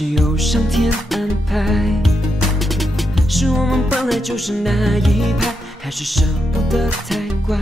是有上天安排？是我们本来就是那一派，还是舍不得太乖？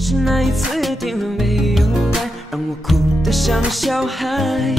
是那一次约定了没有来，让我哭得像小孩？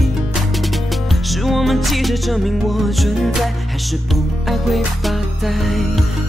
是我们急着证明我存在，还是不爱会发呆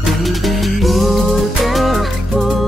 ？Baby，不得不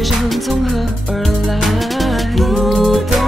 悲伤从何而来？不得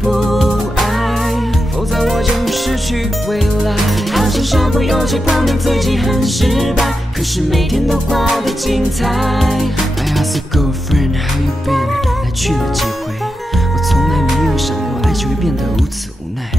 不爱，否则我就失去未来。好像身不由己，抱怨自己很失败，可是每天都过得精彩。I ask girlfriend how you been，来去了几回，我从来没有想过爱情会变得如此无奈。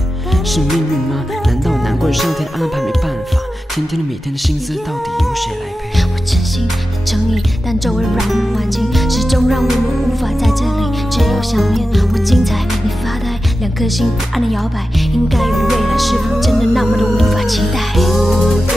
是命运吗？难道难怪上天安排没办法？天天的每天的心思，到底由谁来陪？诚意，但周围软环境始终让我们无法在这里只有想念。我精彩，你发呆，两颗心不安的摇摆，应该有的未来是否真的那么的无法期待？不得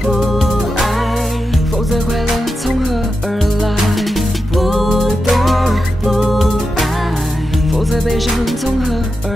不爱，否则快乐从何而来？不得不爱，否则悲伤从何而来？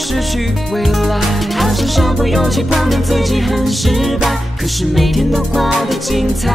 失去未来。好像身不由己，判断自己很失败，可是每天都过得精彩。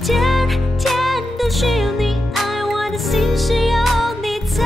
天天都需要你爱，我的心是有你在。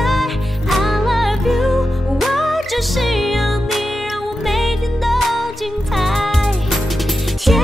I love you，我就是要你让我每天都精彩。天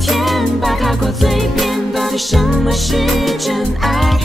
天把它挂嘴边，到底什么是真爱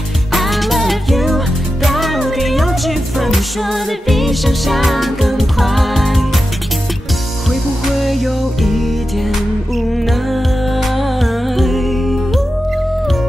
说的比想象更快？会不会有一点无奈？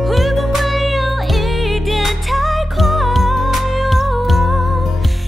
会不会有一点太快？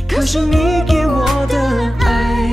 可是你给我的爱，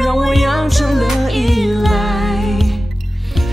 让我养成了依赖，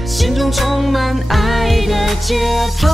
心中充满爱的节拍。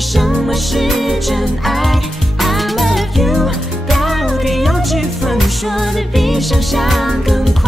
什么是真爱？I love you，到底有几分说的比想象更快？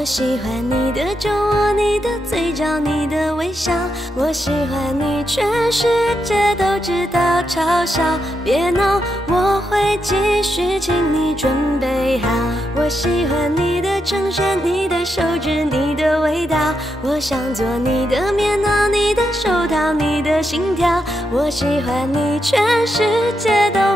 我喜欢你的酒窝，你的嘴角，你的微笑。我喜欢你，全世界都知道。嘲笑，别闹，我会继续，请你准备好。我喜欢你的衬衫，你的手指，你的味道。我想做你的棉袄，你的手套，你的心跳。我喜欢你，全世界都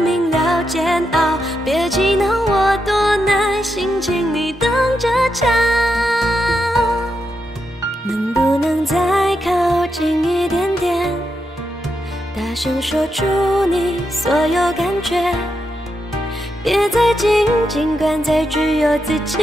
明了煎熬。别气恼，我多耐大声说出你所有感觉，别再紧紧关在只有自己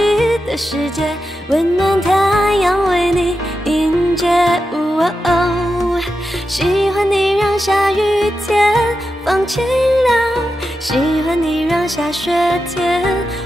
的世界，温暖太阳为你迎接。哦哦喜欢你让下雨天放晴了，喜欢你让下雪天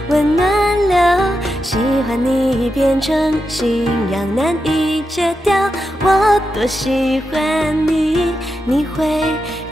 温暖了，喜欢你变成信仰难以戒掉。我多喜欢你，你会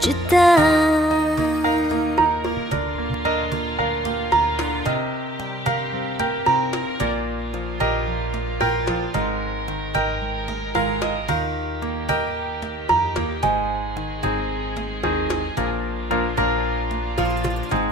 知道。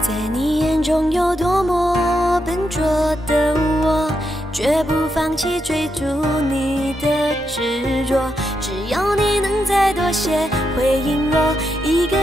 在你眼中有多么笨拙的我，绝不放弃追逐你的执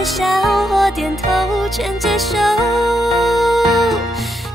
笑或点头全接受。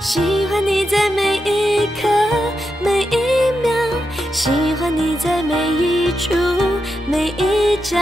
喜欢你在每一刻每一秒，喜欢你在每一处每一角，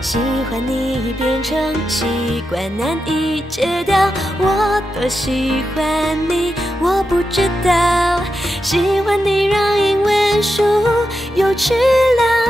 喜欢你已变成习惯难以戒掉。我多喜欢你，我不知道，喜欢你让英文书有趣了，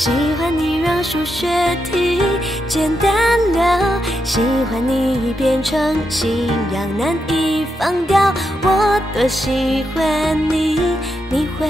喜欢你让数学题简单了，喜欢你已变成信仰难以放掉。我多喜欢你，你会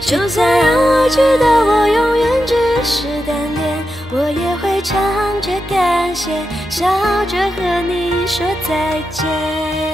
就算让我知道我永远只是单恋，我也会唱着感谢，笑着和你说再见。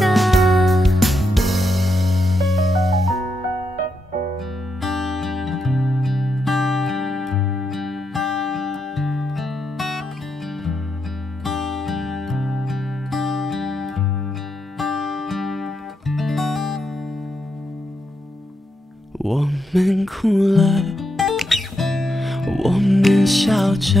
笑着，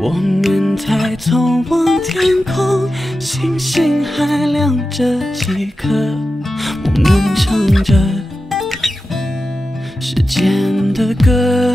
我们抬头望天空，星星还亮着几颗。我们唱着时间的歌，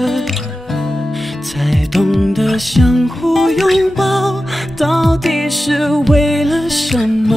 才懂得相互拥抱到底是为了什么？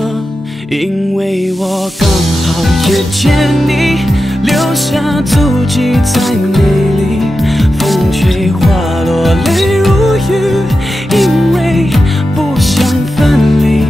因为我刚好遇见你，留下足迹在你。花落泪如雨因为不想分离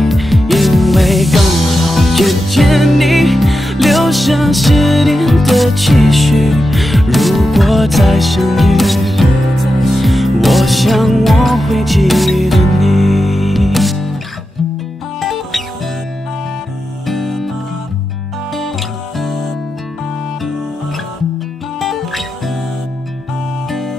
因为刚好遇见你留下十年的期许如果再相遇我想我会记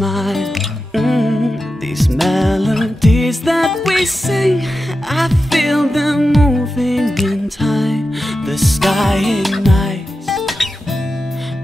smile. Mm, These melodies that we sing I feel them moving in time. The sky ignites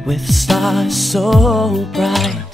With stars so bright.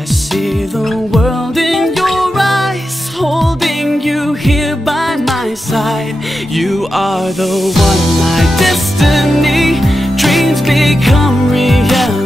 I see the world in your eyes Holding you here by my side. You are the one, my destiny Dreams become reality.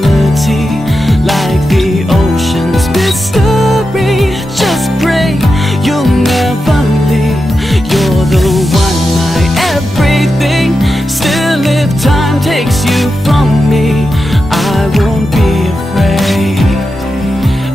time takes you from me i won't be afraid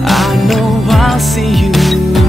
i know i'll see you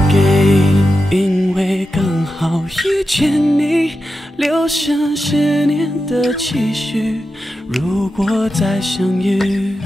again 因为刚好遇见你留下十年的期许如果再相遇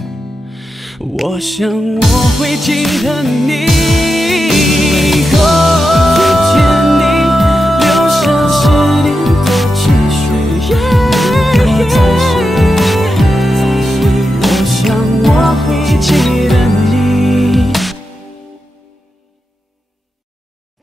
我想我会记得你我想我会记得你，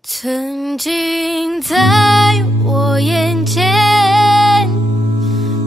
曾经在我眼前，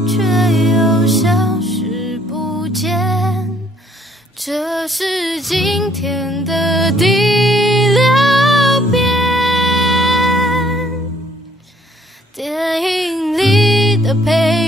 却又消失不见。这是今天的第六遍，电影里的配。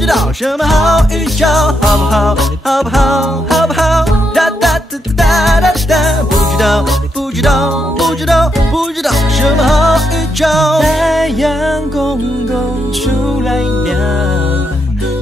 知道什么好预兆，好不好？好不好？好不好？哒哒哒哒哒哒哒，不知道，不知道，不知道，不知道什么好预兆。太阳公公出来了，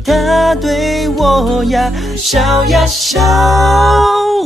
他对我呀笑呀笑，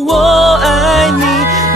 我爱你，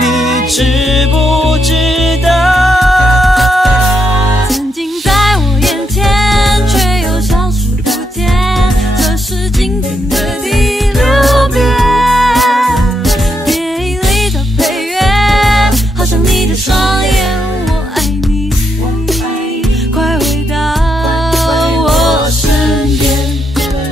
你知不知道？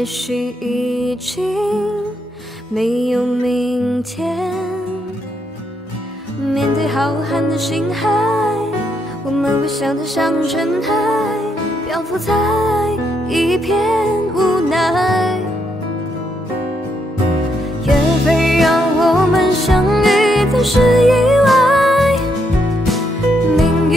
也许已经没有明天。面对浩瀚的星海我们微小得像尘埃漂浮在一片无奈。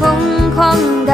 疯狂到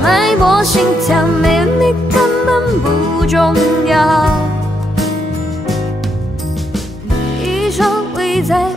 脉搏心跳，没有你根本不重要。一双围在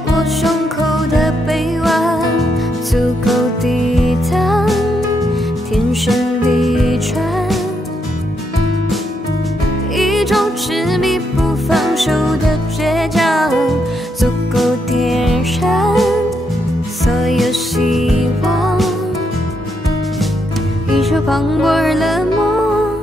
一首磅礴而冷漠，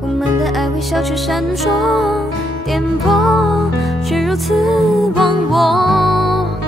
我们的爱微笑却闪烁，颠簸却如此忘我。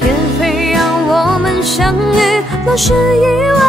缘分让我们相遇，若是意外，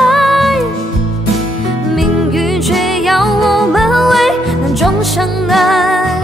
命运却要我们为难中相爱。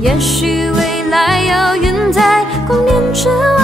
也许未来要远在光年之外，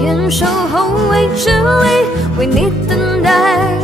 我愿守候未知里，为你等待。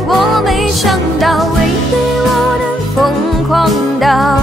我没想到，为你我能疯狂到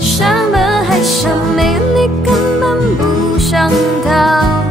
山崩海啸，没有你根本不想逃。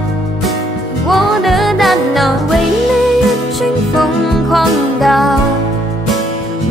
我的大脑为你已经疯狂到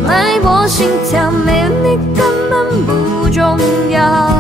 脉搏心跳，没有你根本不重要。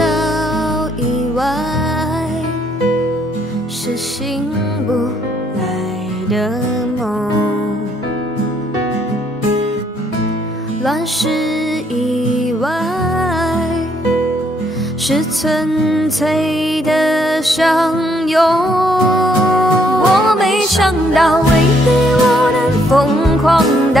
是纯粹的相拥。我没想到，为你我能疯狂到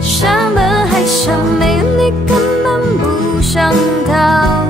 山盟海誓，没有你根本不想逃。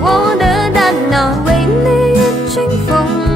我的大脑为你已经疯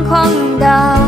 狂到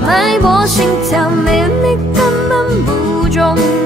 脉搏心跳，没有你根本不重要。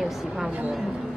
有喜欢我。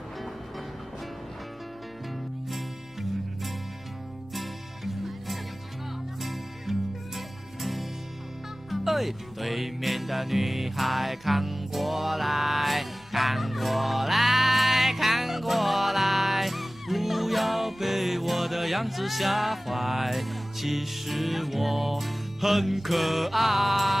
对面的女孩看过来，看过来，看过来，不要被我的样子吓坏，其实我很可爱。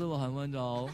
是我很温柔。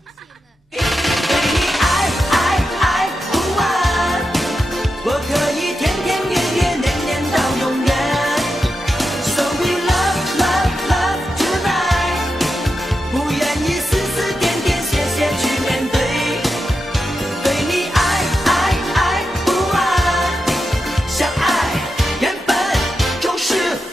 我可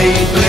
faith.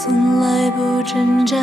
从来不挣扎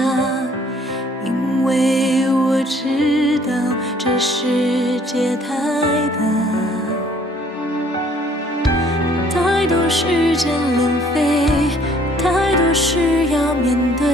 因为我知道这世界太大。太多时间浪费太多事要面对。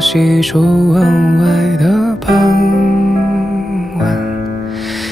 西出望外的傍晚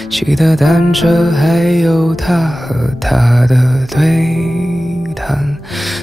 骑的单车还有他和她的对谈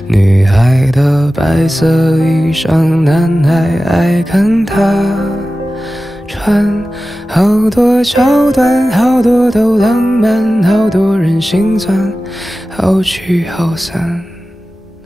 女孩的白色衣裳男孩爱看她穿好多桥段好多都浪漫好多人心酸好聚好散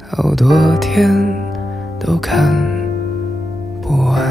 好多天都看。完，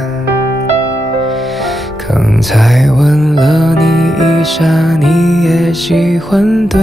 刚才吻了你一下，你也喜欢对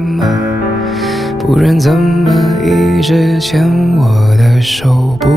吗？不然怎么一直牵我的手不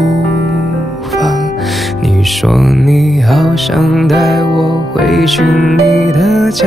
放？你说你好想带我回去你的家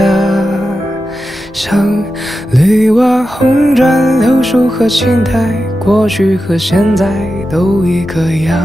乡，绿瓦红砖、柳树和青苔，过去和现在都一个样。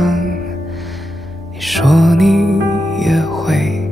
你说你也会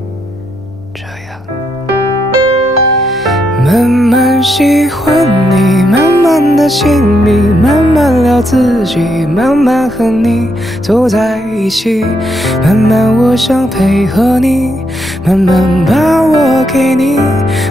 这样慢慢喜欢你慢慢的亲密慢慢聊自己慢慢和你走在一起慢慢我想配合你慢慢把我给你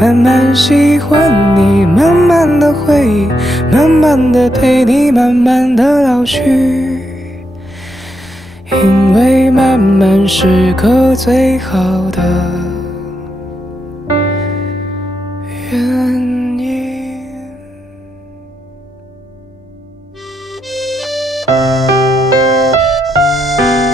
慢慢喜欢你慢慢的回忆慢慢的陪你慢慢的老去。因为慢慢是个最好的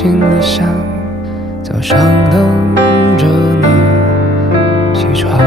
行李箱。早上等着你起床，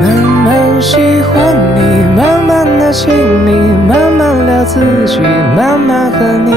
慢慢喜欢你，慢慢的亲密，慢慢聊自己，慢慢和你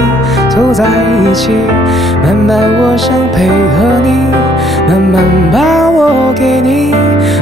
走在一起，慢慢我想配合你，慢慢把我给你，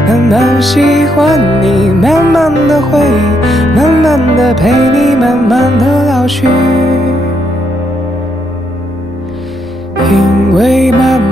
慢慢喜欢你，慢慢的回忆，慢慢的陪你，慢慢的老去。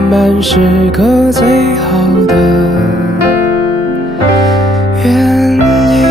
慢是个最好的原因。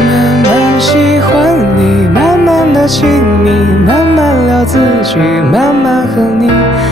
慢慢喜欢你，慢慢的亲密，慢慢聊自己，慢慢和你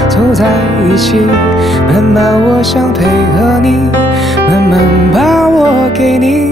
走在一起，慢慢我想配合你，慢把我给你，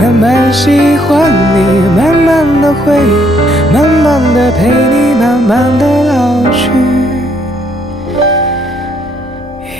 慢慢喜欢你，慢慢的回忆，慢慢的陪你，慢慢的老去。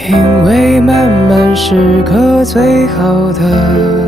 因为慢慢是个最好的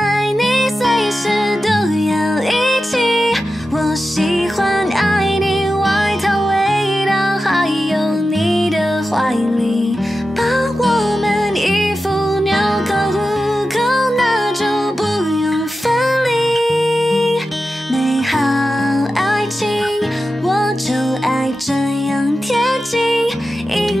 贴近，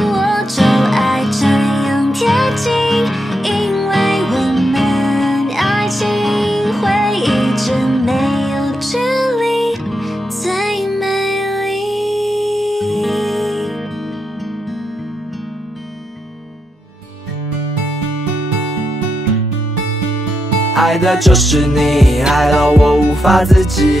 就是你，爱到我无法自己，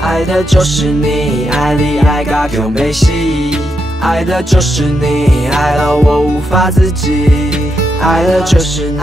爱的就是你，爱里爱嘎就没戏。爱的就是你，爱到我无法自己。爱的就是你，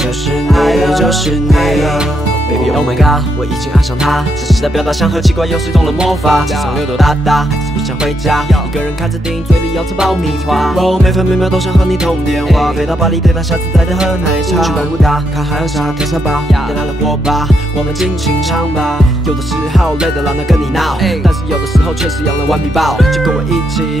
就是你，就是你。Baby oh my god，我已经爱上他。真实的表达像和奇怪药水中的魔法。街上溜溜达达，还是不想回家。一个人看着电影，嘴里咬着爆米花。我每分每秒都想和你通电话。飞到巴黎，对他下次再的喝奶茶。去曼谷达，看海洋沙跳沙吧。点燃了火把，我们尽情唱吧。有的时候累得懒得跟你闹，但是有的时候确实养了顽皮豹。就跟我一起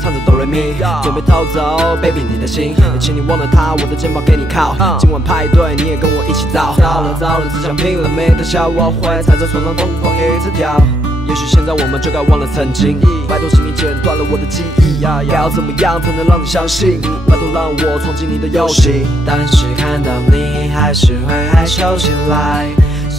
唱着哆来咪，准备偷走 baby 你的心。也请你忘了他，我的肩膀给你靠。今晚派对你也跟我一起造。糟了糟了，只想拼了。命的笑我会踩着床上疯狂一直跳。也许现在我们就该忘了曾经。拜托，请你剪断了我的记忆。该要怎么样才能让你相信？拜托，让我闯进你的游戏。但是看到你还是会害羞起来。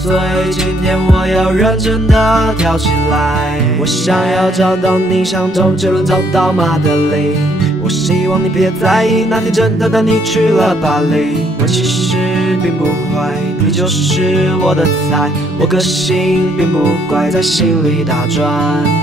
所以今天我要认真的跳起来。我想要找到你，像周杰伦找到马德里。我希望你别在意，那天真的带你去了巴黎。我其实并不坏，你就是我的菜。我个性并不怪，在心里打转。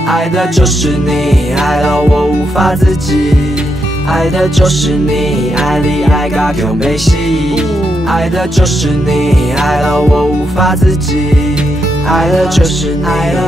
爱的就是你，爱到我无法自己。爱的就是你，爱里爱嘎又没戏。爱的就是你，爱到我无法自己。爱的就是你，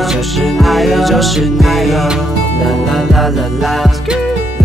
就是你，就是你。啦啦啦啦啦。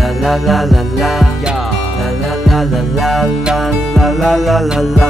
啦啦啦啦啦，啦啦啦啦啦啦啦啦啦啦啦，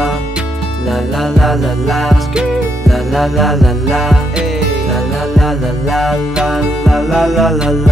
啦啦啦啦啦，啦啦啦啦啦，啦啦啦啦啦啦啦啦啦啦。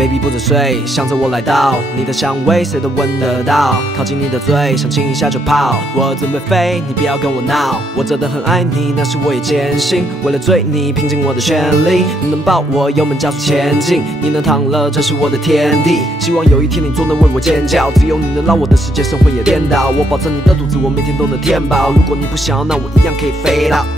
Baby 不准睡，想着我来到，你的香味谁都闻得到。靠近你的嘴，想亲一下就跑。我准备飞，你不要跟我闹。我真的很爱你，那是我也坚信。为了追你，拼尽我的全力。你能抱我，油门加速前进。你能躺了，这是我的天地。希望有一天你总能为我尖叫。只有你能让我的世界生活也颠倒。我保证你的肚子，我每天都能填饱。如果你不想要，那我一样可以飞到。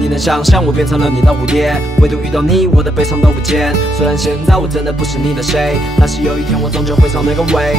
你能想象我变成了你的蝴蝶，唯独遇到你，我的悲伤都不见。虽然现在我真的不是你的谁。但是有一天我终究会上那个位。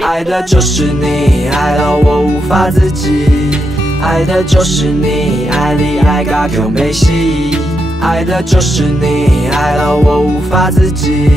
爱的就是你，爱到我无法自己。爱的就是你，爱里爱嘎又没戏。爱的就是你，爱到我无法自己。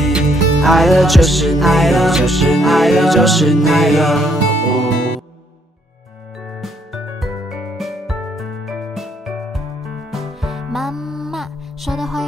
爱的就是你，就是你，就是你。妈妈说的话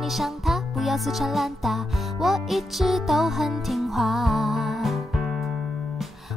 你想他，不要死缠烂打。我一直都很听话，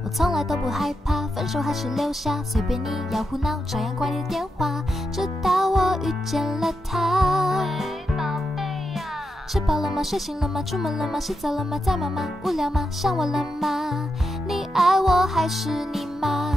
我从来都不害怕分手，还是留下，随便你要胡闹，照样挂你的电话。直到我遇见了他。喂，宝贝呀，吃饱了吗？睡醒了吗？出门了吗？洗澡了吗？在忙吗？无聊吗？想我了吗？你爱我还是你妈？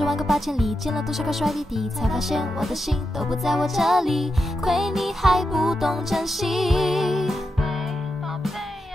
十万个八千里，见了多少个帅弟弟，才发现我的心都不在我这里，亏你还不懂珍惜。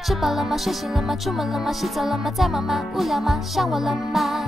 吃饱了吗？睡醒了吗？出门了吗？洗澡了吗？在忙吗？无聊吗？想我了吗？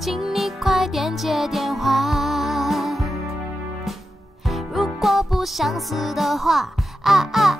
请你快点接电话。如果不想死的话，啊啊啊啊！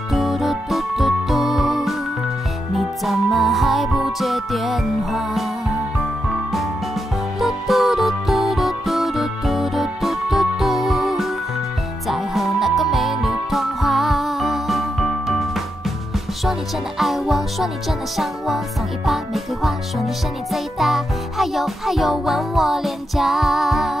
说你真的想我，送一把玫瑰花，说你是你最大，还有还有吻我脸颊。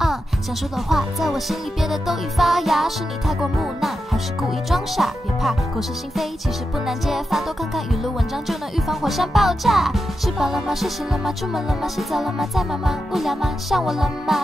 嗯，想说的话在我心里憋得都已发芽，是你太过木讷，还是故意装傻？别怕，口是心非其实不难揭发，多看看语录文章就能预防火山爆炸。吃饱了吗？睡醒了吗？出门了吗？洗澡了吗？在忙吗？无聊吗？想我了吗？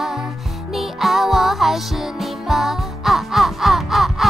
你爱我还是你妈？啊啊啊啊啊！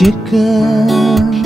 帮你解渴。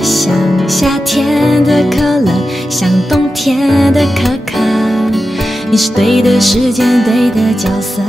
像夏天的可乐，像冬天的可可，你是对的时间，对的角色。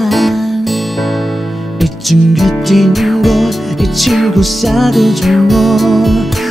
已经约定过一起过下个周末，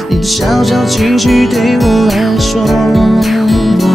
你的小小情绪对我来说，我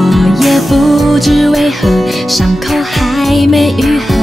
也不知为何伤口还没愈合，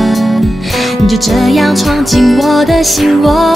你就这样闯进我的心窝。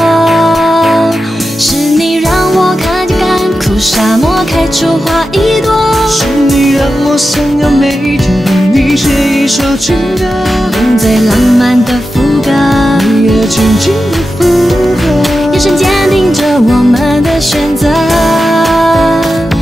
是你让我看见干枯沙漠开出花一朵，是你让我想要每天为你写一首情歌，用最浪漫的副歌，你也轻轻的附和，眼神坚定着我们的选择。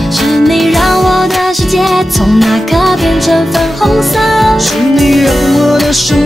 是你让我的世界从那刻变成粉红色，是你让我的生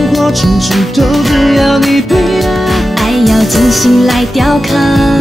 心来雕刻，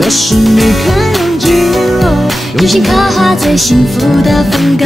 我是你开朗进我，用心刻画最幸福的风格。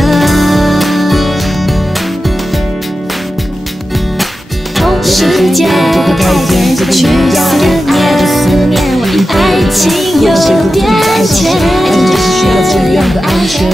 同时间改变过去思念，我以爱情有点浅，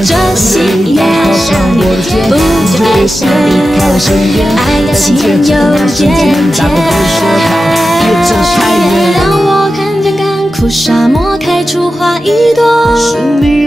这喜悦不会想离开我身边，爱情有点甜，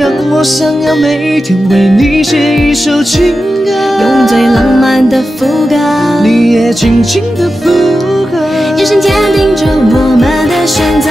让我想要每天为你写一首情歌，用最浪漫的副歌，你也轻轻的附和，眼神坚定着我们的选择。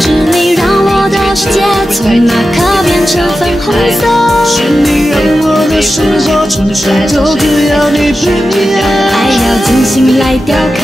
是你让我的世界从那刻变成粉红色，是你让我的生活从此都只要你陪伴，爱要精心来雕刻，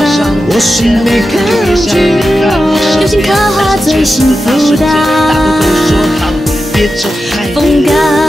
我是你开朗进我，用心刻画最幸福的风格。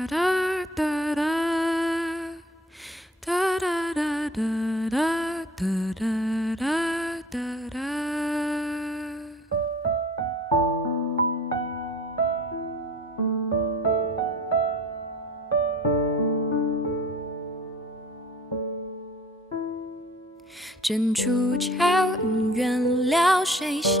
剑出鞘，恩怨了谁笑？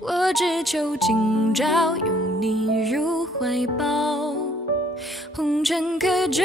我只求今朝拥你入怀抱，红尘可卷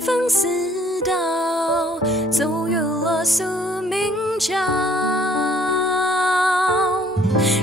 风似刀，走月落宿命桥。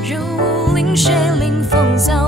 人无临水临风骚，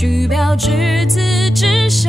柳絮飘，执子之手，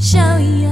逍遥。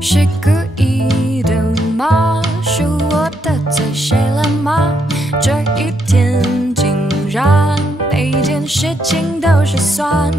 是故意的吗？是我得罪谁了吗？这一天竟然每件事情都是算，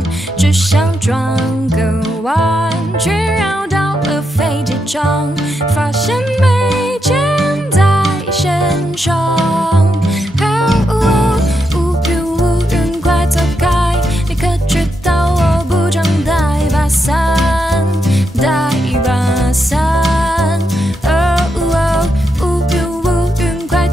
转个弯，却绕到了飞机场，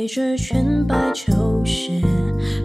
在这全白秋雪，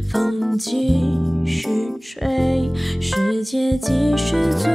风继续吹，世界继续醉。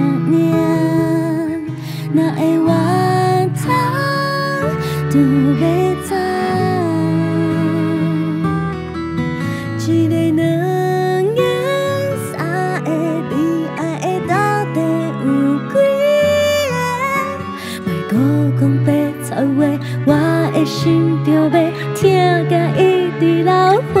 讲白菜话，我的心就要痛甲一直流血。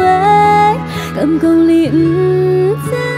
敢讲你不知？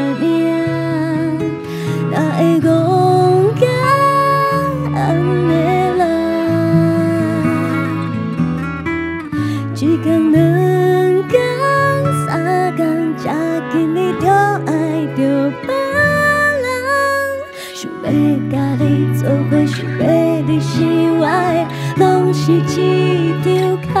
是一条卡。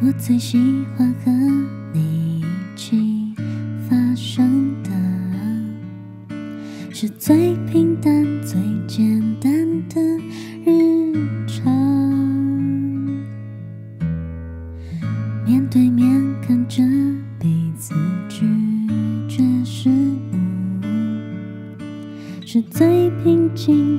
我在心。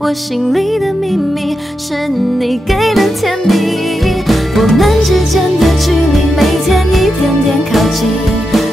我心里的秘密是你给的甜蜜，我们之间的距离每天一点点靠近，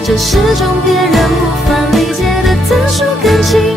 这是种别人无法理解的特殊感情。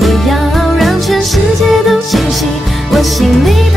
我要让全世界都清醒，我心里。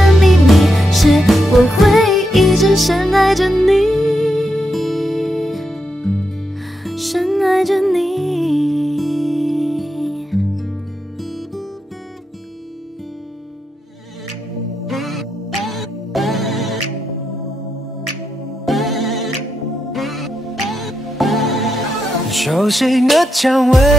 谁的蔷薇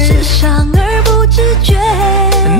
是伤而不自觉？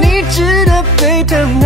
你值得被疼。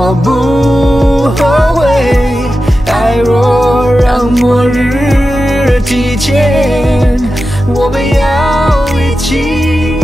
我不后悔，爱若让末日提前，我们要一起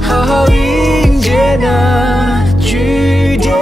好好迎接那句点。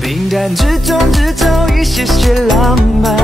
平淡之中只找一些些浪漫，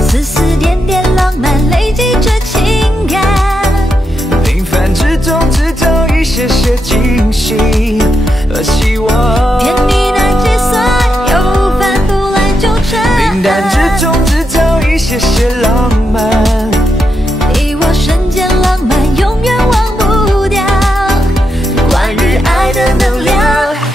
丝丝点点浪漫累积着情感。平凡之中只找一些些惊喜。的希望。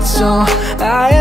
so I